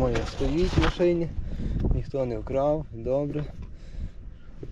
Моя стоїть в машині, ніхто не вкрав, добре.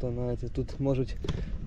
То знаєте, тут можуть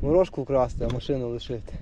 морожку вкрасти, а машину лишити.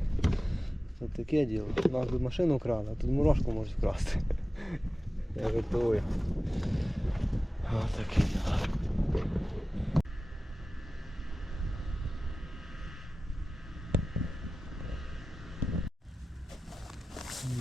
Тут таке діло. У нас би машину вкрали, а тут морожку можуть вкрасти. Я жартую. Ось таке діло.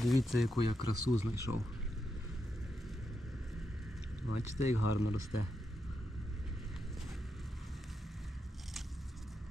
Дивіться, яку я красу знайшов. Бачите, як гарно росте.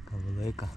Така велика.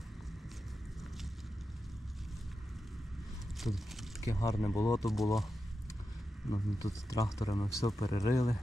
Тут таке гарне болото було. Ну, Тут тракторами все перерили.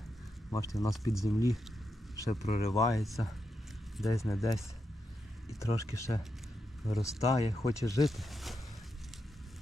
Бачите, у нас під землі ще проривається, десь не десь. І трошки ще виростає, хоче жити.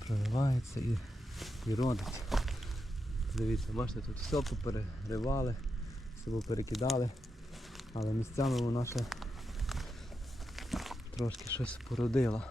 Проривається і, і родиться. Дивіться, бачите, тут все попереривали, все поперекидали, але місцями вона ще трошки щось породила.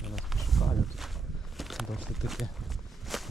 Зараз пошукаю тут. Бачите, таке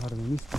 гарне місце.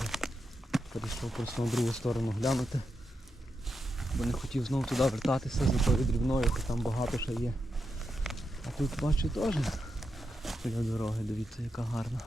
Перейшов просто на другу сторону глянути. Бо не хотів знову туди вертатися за тою дрібною, хоч там багато ще є. А тут бачу теж біля дороги, дивіться яка гарна.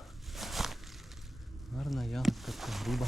Гарна ягодка, така груба.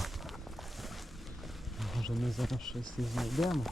Може ми зараз щось і знайдемо.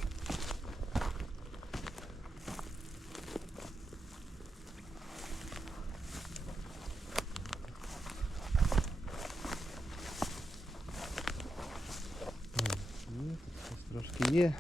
М, Є, тут щось трошки є.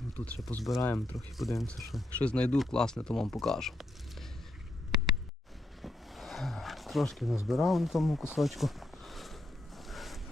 Ну, тут ще позбираємо трохи, подивимося, що. Якщо знайду класне, то вам покажу. Трошки назбирав на тому кусочку.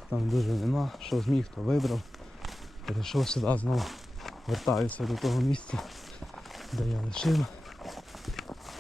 Там дуже нема. Що зміг, то вибрав. Перейшов сюди знову. Вертаюся до того місця, де я лишив.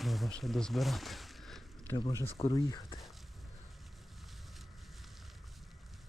Треба ще дозбирати. Треба вже скоро їхати.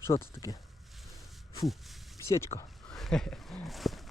Що це таке? Фу, псечка.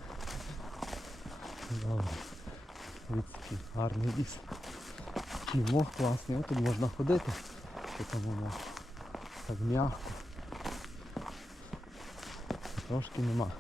Гарний ліс. І мох класний, тут можна ходити. Що там воно так м'яко. Трошки нема.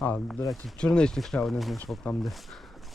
А, до речі, чорничник ще один знайшов там, де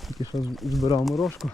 тільки що збирав морожку.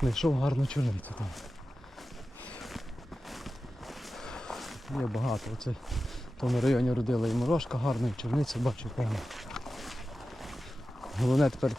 Знайшов гарну чорницю там. Є багато. Оце в тому районі родила і морожка гарна, і чорниця бачу певно. Головне тепер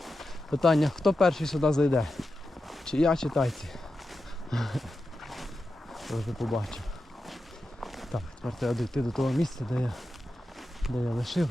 питання, хто перший сюди зайде? Чи я, чи тайці? Вже побачив. Так, тепер треба дійти до того місця, де я, де я лишив.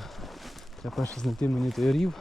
Треба перше знайти мені той рів,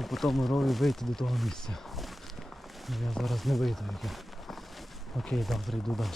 і потім рові вийти до того місця. Я зараз не вийду. як я. Окей, добре, йду далі.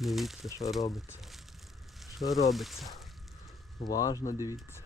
Дивіться, що робиться. Що робиться. Уважно дивіться.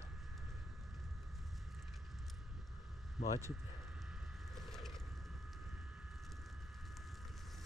Бачите?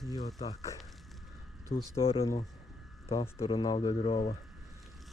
І отак. Ту сторону, та сторона дрова.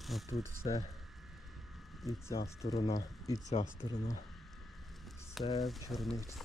А тут все. І ця сторона, і ця сторона. Все в чорниці.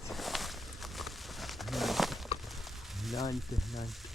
Гляньте, гляньте.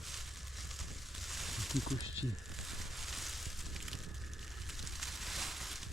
Які кущі.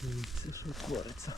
Дивіться, що твориться.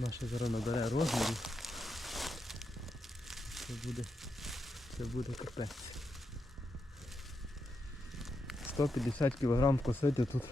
Наша зараз набере розмірів. Це буде, це буде капець. 150 кг косити тут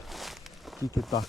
тільки так.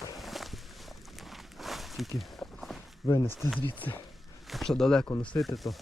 Тільки винести звідси. Якщо далеко носити, то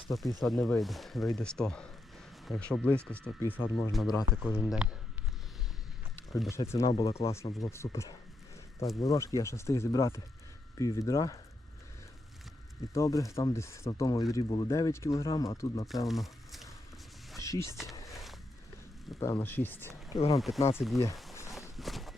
150 не вийде, вийде 100. Якщо близько 150 можна брати кожен день. Хоч би ще ціна була класна, було б супер. Так, ворожки я ще встиг зібрати пів відра. І добре, там десь на тому відрі було 9 кг, а тут напевно 6. Напевно 6. Кілограм 15 є.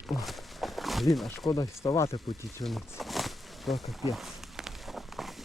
О, блін, а шкода вставати по тій чорниці. То капець.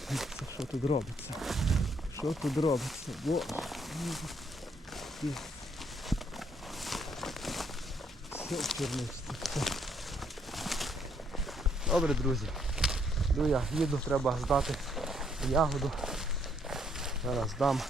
Дивіться, що тут робиться. Що тут робиться? Бо... Все. Добре, друзі. Йду я, їду, треба здати ягоду. Зараз здам.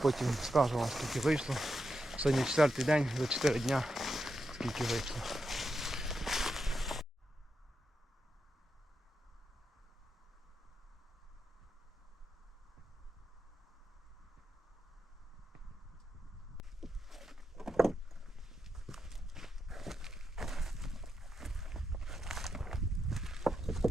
Потім скажу вам, скільки вийшло. Сьогодні четвертий день, за 4 дня, скільки вийшло.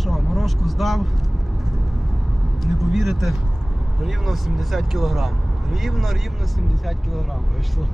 Що, морожку здав. Не повірите, рівно 70 кг. Рівно, рівно 70 кг вийшло.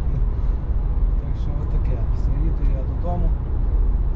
Так що отаке. Все, їду я додому.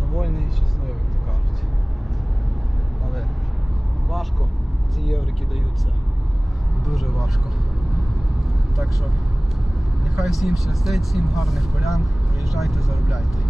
Довольний і щасливий, як то кажуть. Але важко ці єврики даються. Дуже важко. Так що нехай всім щастить, всім гарних полян. Приїжджайте, заробляйте.